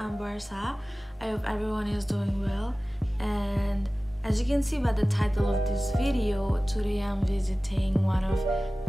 I'm Barsa. I hope everyone is doing well. And as you can see by the title of this video, today I'm visiting one of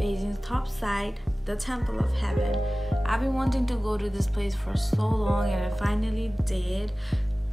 Beijing's top site, the Temple of Heaven. I've been wanting to go to this place for so long and I finally did.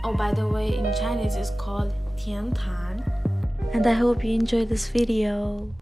Oh, by the way, in Chinese it's called Tiantan. And I hope you enjoy this video.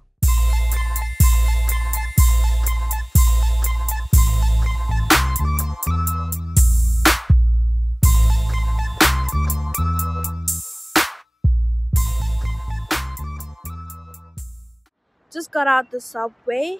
Just got out the subway.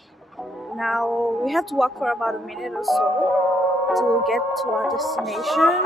Now we have to walk for about a minute or so to get to our destination.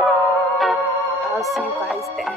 I'll see you guys there.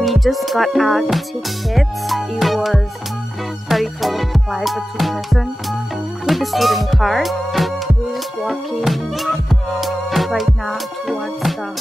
We just got our tickets. It was 34 5 for two person with the student card. We're just walking right now towards the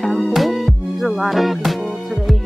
temple. There's a lot of people today,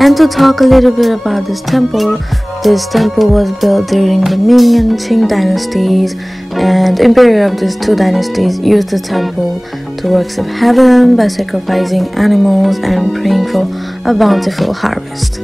And to talk a little bit about this temple, this temple was built during the Ming and Qing dynasties, and the of these two dynasties used the temple to worship heaven by sacrificing animals and praying for a bountiful harvest.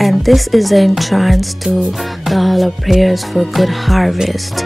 And this is the entrance to the Hall of Prayers for Good Harvest.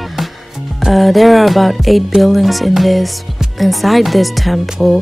Uh, there are about eight buildings in this inside this temple,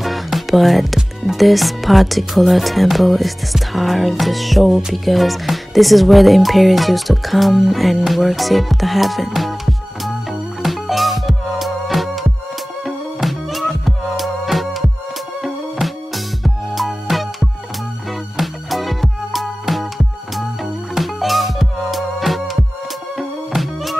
but this particular temple is the star of the show because this is where the imperials used to come and worship the heaven.